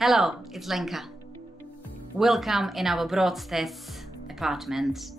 Hello, it's Lenka. Welcome in our Broadstairs apartment.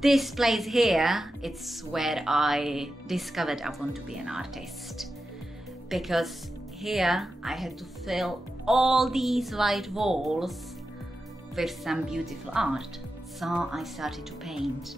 This place here, it's where I discovered I want to be an artist. Because here I had to fill all these white walls with some beautiful art. So I started to paint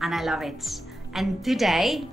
and I love it. And today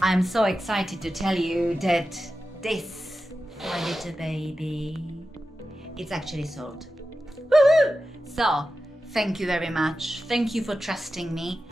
I'm so excited to tell you that this my little baby it's actually sold. Woohoo! So thank you very much. Thank you for trusting me.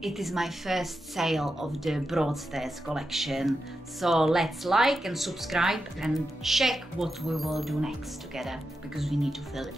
It is my first sale of the Broadstairs collection. So let's like and subscribe and check what we will do next together because we need to fill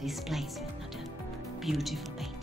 this place with another beautiful painting.